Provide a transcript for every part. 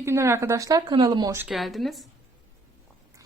İyi günler arkadaşlar. Kanalıma hoş geldiniz.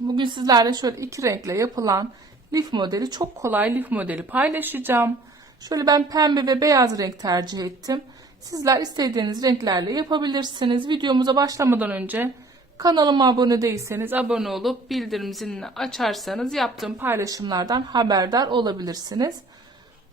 Bugün sizlerle şöyle iki renkle yapılan lif modeli, çok kolay lif modeli paylaşacağım. Şöyle ben pembe ve beyaz renk tercih ettim. Sizler istediğiniz renklerle yapabilirsiniz. Videomuza başlamadan önce kanalıma abone değilseniz abone olup bildirim zilini açarsanız yaptığım paylaşımlardan haberdar olabilirsiniz.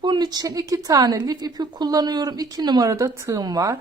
Bunun için iki tane lif ipi kullanıyorum. 2 numarada tığım var.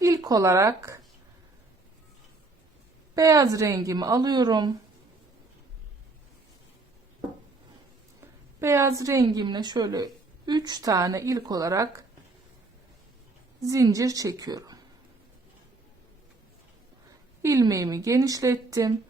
İlk olarak beyaz rengimi alıyorum. Beyaz rengimle şöyle 3 tane ilk olarak zincir çekiyorum. ilmeğimi genişlettim.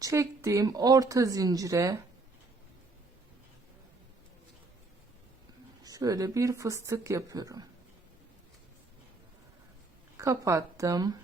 Çektiğim orta zincire şöyle bir fıstık yapıyorum. Kapattım.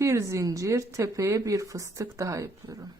Bir zincir tepeye bir fıstık daha yapıyorum.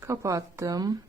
Kapattım.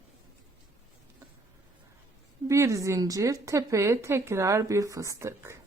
Bir zincir tepeye tekrar bir fıstık.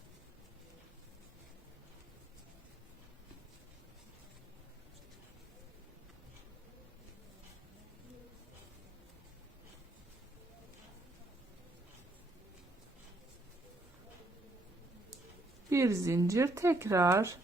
Bir zincir tekrar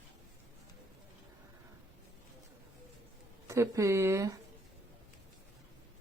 tepeye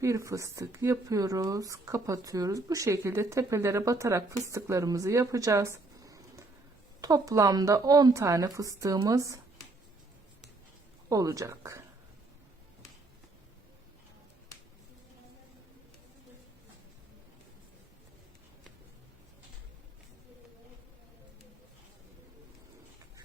bir fıstık yapıyoruz kapatıyoruz. Bu şekilde tepelere batarak fıstıklarımızı yapacağız. Toplamda 10 tane fıstığımız olacak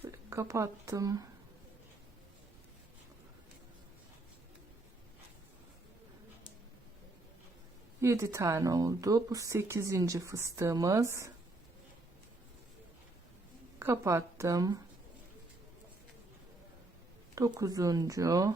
Şöyle kapattım Yedi tane oldu. Bu sekizinci fıstığımız. Kapattım. Dokuzuncu.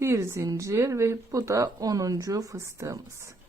Bir zincir ve bu da onuncu fıstığımız.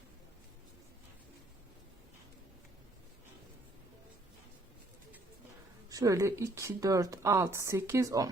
Şöyle 2, 4, 6, 8, 10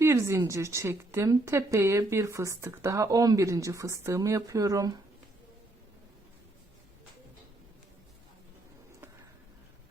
bir zincir çektim. Tepeye bir fıstık daha. 11. fıstığımı yapıyorum.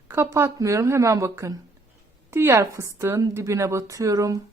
Kapatmıyorum. Hemen bakın. Diğer fıstığın dibine batıyorum.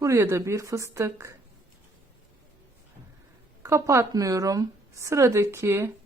Buraya da bir fıstık. Kapatmıyorum. Sıradaki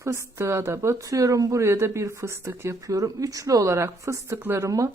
fıstığa da batıyorum buraya da bir fıstık yapıyorum üçlü olarak fıstıklarımı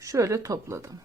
şöyle topladım.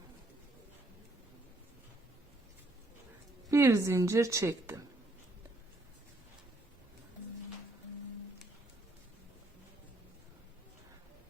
Bir zincir çektim.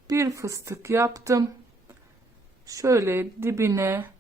Bir fıstık yaptım. Şöyle dibine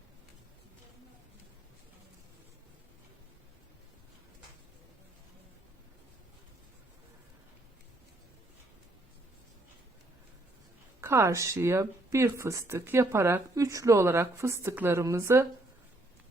karşıya bir fıstık yaparak üçlü olarak fıstıklarımızı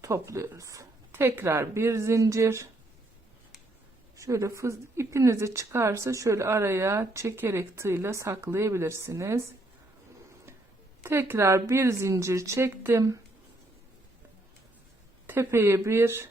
topluyoruz. Tekrar bir zincir. Şöyle ipinizi çıkarsa şöyle araya çekerek tığla saklayabilirsiniz. Tekrar bir zincir çektim. Tepeye bir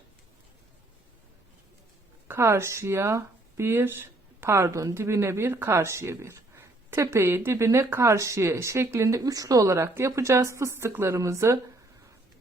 karşıya bir pardon dibine bir karşıya bir tepeye dibine karşıya şeklinde üçlü olarak yapacağız. Fıstıklarımızı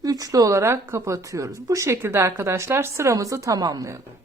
üçlü olarak kapatıyoruz. Bu şekilde arkadaşlar sıramızı tamamlayalım.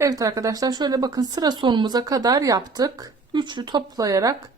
Evet arkadaşlar şöyle bakın sıra sonumuza kadar yaptık. Üçlü toplayarak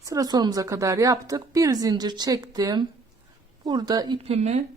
sıra sonumuza kadar yaptık. Bir zincir çektim. Burada ipimi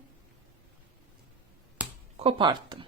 koparttım.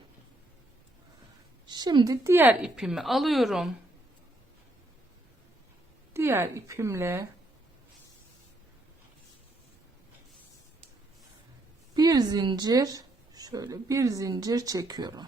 Şimdi diğer ipimi alıyorum diğer ipimle bir zincir şöyle bir zincir çekiyorum.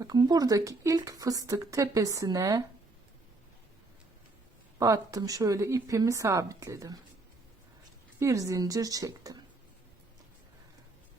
Bakın buradaki ilk fıstık tepesine battım şöyle ipimi sabitledim. bir zincir çektim.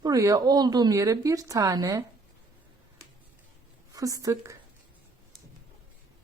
Buraya olduğum yere bir tane fıstık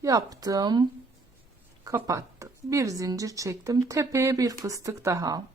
yaptım. Kapattım. Bir zincir çektim. Tepeye bir fıstık daha.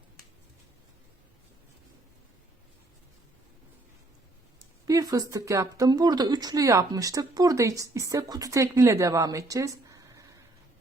Bir fıstık yaptım. Burada üçlü yapmıştık. Burada ise kutu tekniğiyle devam edeceğiz.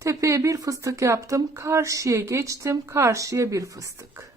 Tepeye bir fıstık yaptım. Karşıya geçtim. Karşıya bir fıstık.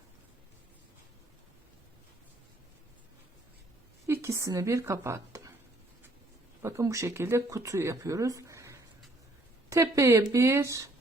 İkisini bir kapattım. Bakın bu şekilde kutu yapıyoruz. Tepeye bir,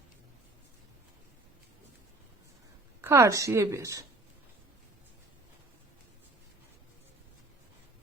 karşıya bir.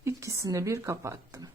İkisini bir kapattım.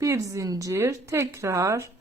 Bir zincir tekrar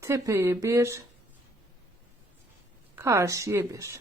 tepeye bir, karşıya bir.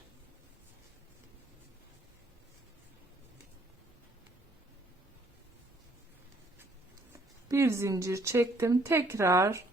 bir zincir çektim tekrar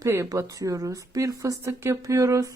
tepeye batıyoruz. Bir fıstık yapıyoruz.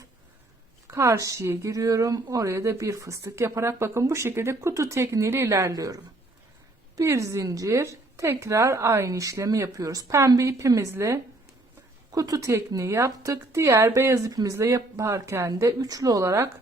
Karşıya giriyorum. Oraya da bir fıstık yaparak bakın bu şekilde kutu tekniğiyle ilerliyorum. Bir zincir tekrar aynı işlemi yapıyoruz. Pembe ipimizle kutu tekniği yaptık. Diğer beyaz ipimizle yaparken de üçlü olarak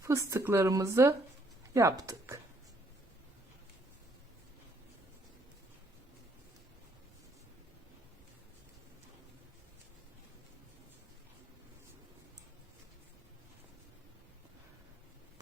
fıstıklarımızı yaptık.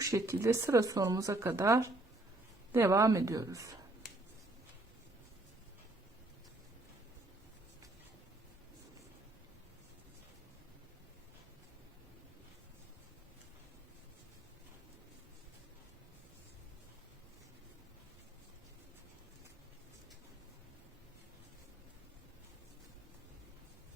Bu şekilde sıra sonumuza kadar devam ediyoruz.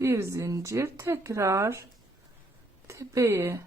Bir zincir tekrar tepeye.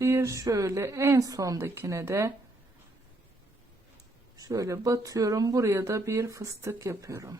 Bir şöyle en sondakine de şöyle batıyorum. Buraya da bir fıstık yapıyorum.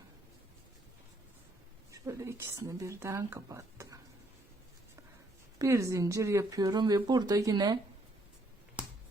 Şöyle ikisini birden kapattım. Bir zincir yapıyorum ve burada yine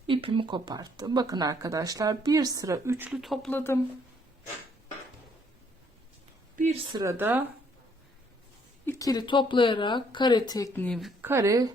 ipimi koparttım. Bakın arkadaşlar bir sıra üçlü topladım sırada ikili toplayarak kare tekniği kare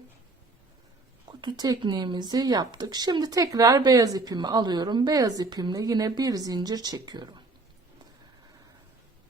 kutu tekniğimizi yaptık. Şimdi tekrar beyaz ipimi alıyorum. Beyaz ipimle yine bir zincir çekiyorum.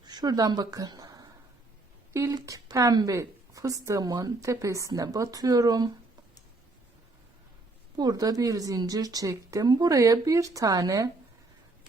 Şuradan bakın. İlk pembe fıstığımın tepesine batıyorum. Burada bir zincir çektim. Buraya bir tane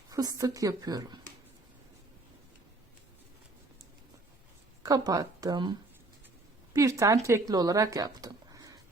fıstık yapıyorum. Kapattım. Bir tane tekli olarak yaptım.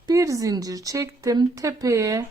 Bir zincir çektim tepeye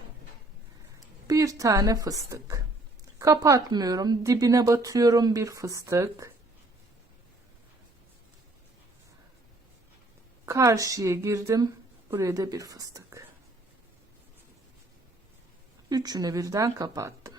bir tane fıstık. Kapatmıyorum. Dibine batıyorum bir fıstık. Karşıya girdim. Buraya da bir fıstık. Üçünü birden kapattım.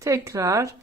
Tekrar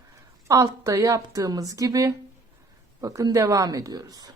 altta yaptığımız gibi bakın devam ediyoruz.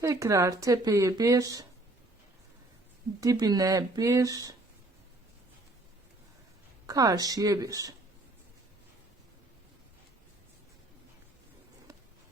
Tekrar tepeye bir, dibine bir, karşıya bir.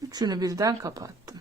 Üçünü birden kapattım.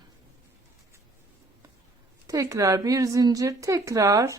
Tekrar bir zincir, tekrar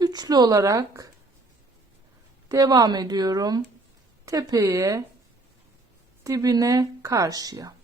üçlü olarak devam ediyorum. Tepeye, dibine, karşıya.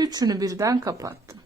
Üçünü birden kapattım.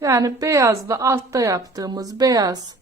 Yani beyazla altta yaptığımız beyaz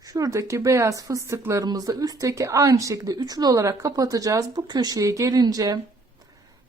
şuradaki beyaz fıstıklarımızı üstteki aynı şekilde üçlü olarak kapatacağız. Bu köşeye gelince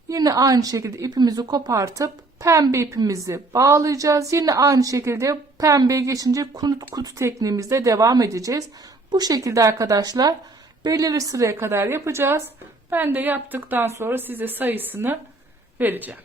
yine aynı şekilde ipimizi kopartıp pembe ipimizi bağlayacağız. Yine aynı şekilde pembeye geçince kutu, kutu tekniğimizde devam edeceğiz. Bu şekilde arkadaşlar belirli sıraya kadar yapacağız. Ben de yaptıktan sonra size sayısını vereceğim.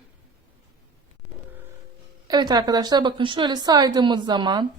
Evet arkadaşlar bakın şöyle saydığımız zaman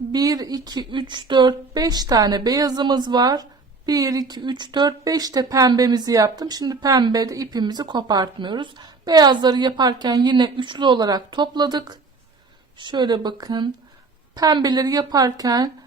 1, 2, 3, 4, 5 tane beyazımız var. 1, 2, 3, 4, 5 de pembemizi yaptım. Şimdi pembede ipimizi kopartmıyoruz. Beyazları yaparken yine üçlü olarak topladık. Şöyle bakın. Pembeleri yaparken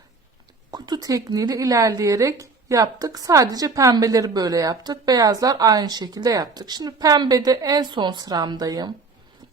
kutu tekniğiyle ilerleyerek yaptık. Sadece pembeleri böyle yaptık. Beyazlar aynı şekilde yaptık. Şimdi pembede en son sıramdayım.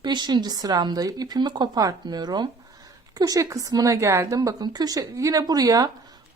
5. sıramdayım. İpimi kopartmıyorum. Köşe kısmına geldim. Bakın köşe yine buraya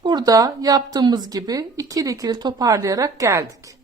burada yaptığımız gibi ikili ikili toparlayarak geldik.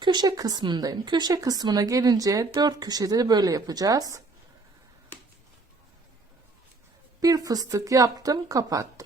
Köşe kısmındayım. Köşe kısmına gelince dört köşede de böyle yapacağız. Bir fıstık yaptım, kapattım.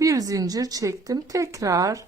Bir zincir çektim. Tekrar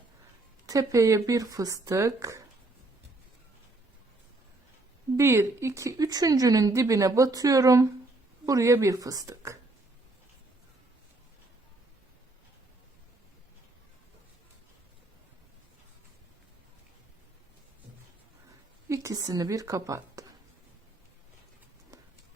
tepeye bir fıstık. Bir, iki, üçüncünün dibine batıyorum. Buraya bir fıstık. İkisini bir kapattım.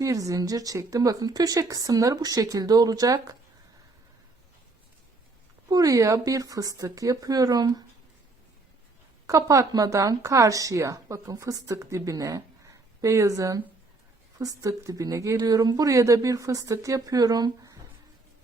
Bir zincir çektim. Bakın köşe kısımları bu şekilde olacak. Buraya bir fıstık yapıyorum. Kapatmadan karşıya bakın fıstık dibine beyazın fıstık dibine geliyorum. Buraya da bir fıstık yapıyorum.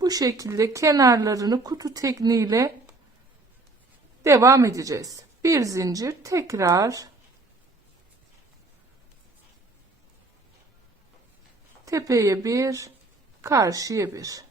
Bu şekilde kenarlarını kutu tekniğiyle devam edeceğiz. Bir zincir tekrar tepeye bir karşıya bir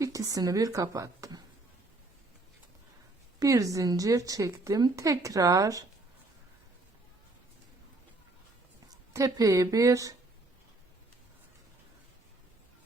ikisini bir kapattım. Bir zincir çektim. Tekrar tepeye bir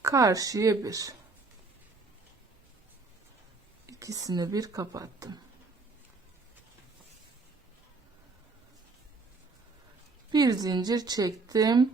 karşıya bir. İkisini bir kapattım. Bir zincir çektim.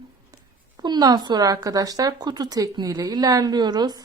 Bundan sonra arkadaşlar kutu tekniğiyle ilerliyoruz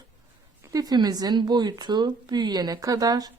lifimizin boyutu büyüyene kadar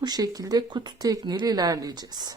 bu şekilde kutu tekniğiyle ilerleyeceğiz.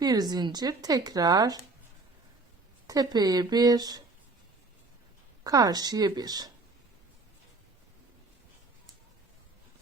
Bir zincir tekrar tepeye bir karşıya bir.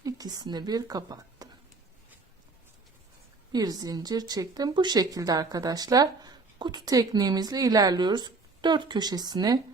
İkisini bir kapattım. Bir zincir çektim. Bu şekilde arkadaşlar kutu tekniğimizle ilerliyoruz. Dört köşesini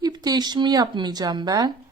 ip değişimi yapmayacağım ben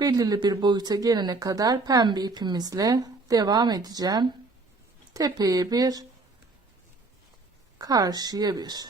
belirli bir boyuta gelene kadar pembe ipimizle devam edeceğim. Tepeye bir karşıya bir.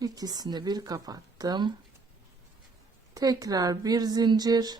İkisini bir kapattım. Tekrar bir zincir.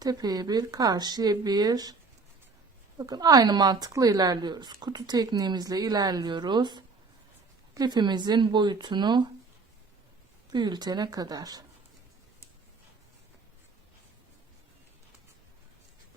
Tepeye bir karşıya bir bakın aynı mantıkla ilerliyoruz. Kutu tekniğimizle ilerliyoruz. Lifimizin boyutunu büyütene kadar.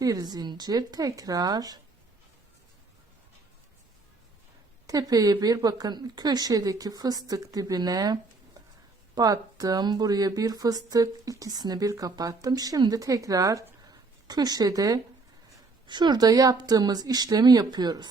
Bir zincir tekrar. Tepeye bir bakın köşedeki fıstık dibine battım. Buraya bir fıstık ikisini bir kapattım. Şimdi tekrar köşede şurada yaptığımız işlemi yapıyoruz.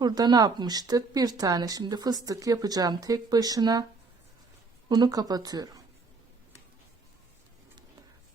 Burada ne yapmıştık? Bir tane şimdi fıstık yapacağım tek başına. Bunu kapatıyorum.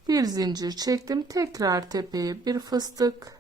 Bir zincir çektim. Tekrar tepeye bir fıstık.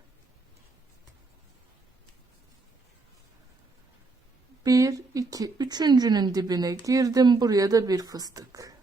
Bir iki üçüncünün dibine girdim. Buraya da bir fıstık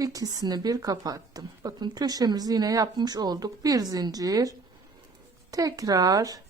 ikisini bir kapattım. Bakın köşemizi yine yapmış olduk. Bir zincir. Tekrar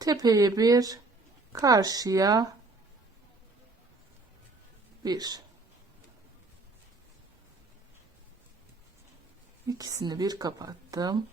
tepeye bir karşıya bir. İkisini bir kapattım.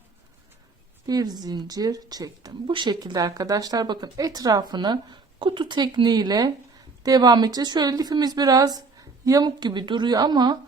Bir zincir çektim. Bu şekilde arkadaşlar bakın etrafını kutu tekniğiyle devam edeceğiz. Şöyle lifimiz biraz yamuk gibi duruyor ama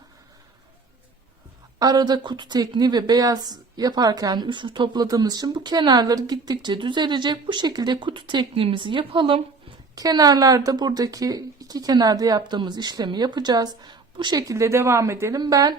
arada kutu tekniği ve beyaz yaparken üçlü topladığımız için bu kenarları gittikçe düzelecek. Bu şekilde kutu tekniğimizi yapalım. Kenarlarda buradaki iki kenarda yaptığımız işlemi yapacağız. Bu şekilde devam edelim. Ben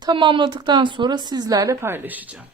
tamamladıktan sonra sizlerle paylaşacağım.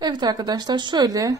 Evet arkadaşlar şöyle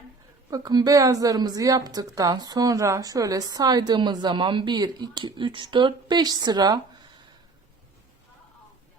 bakın beyazlarımızı yaptıktan sonra şöyle saydığımız zaman 1 2 3 4 5 sıra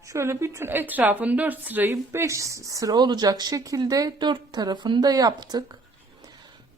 şöyle bütün etrafın 4 sırayı 5 sıra olacak şekilde 4 tarafını da yaptık.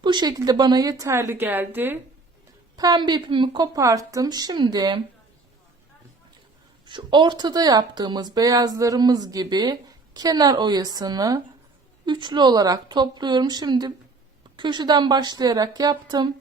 Bu şekilde bana yeterli geldi. Pembe ipimi koparttım. Şimdi şu ortada yaptığımız beyazlarımız gibi kenar oyasını üçlü olarak topluyorum. Şimdi köşeden başlayarak yaptım.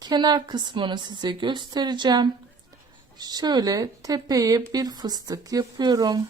Kenar kısmını size göstereceğim. Şöyle tepeye bir fıstık yapıyorum.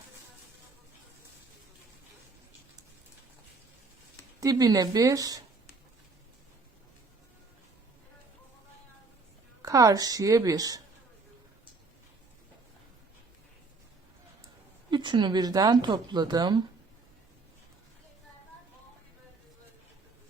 Dibine bir karşıya bir. Üçünü birden topladım.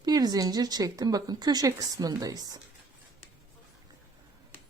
Bir zincir çektim. Bakın köşe kısmındayız.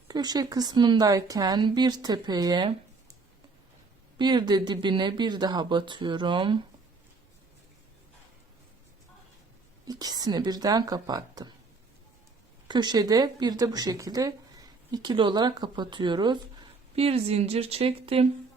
Köşe kısmındayken bir tepeye bir de dibine bir daha batıyorum. İkisini birden kapattım. Köşede bir de bu şekilde ikili olarak kapatıyoruz. Bir zincir çektim.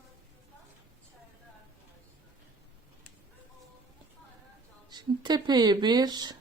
Şimdi tepeye bir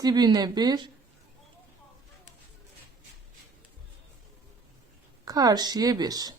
dibine bir karşıya bir.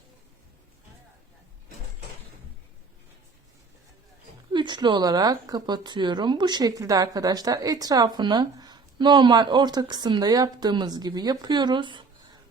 Üçlü olarak kapatıyorum. Bu şekilde arkadaşlar etrafını normal orta kısımda yaptığımız gibi yapıyoruz.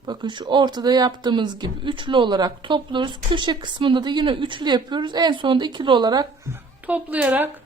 Bakın şu ortada yaptığımız gibi üçlü olarak topluyoruz. Köşe kısmında da yine üçlü yapıyoruz. En sonunda ikili olarak toplayarak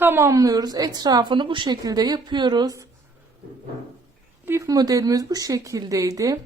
tamamlıyoruz. Etrafını bu şekilde yapıyoruz. Lif modelimiz bu şekildeydi.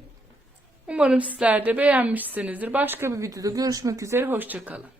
Umarım sizler de beğenmişsinizdir. Başka bir videoda görüşmek üzere. Hoşçakalın.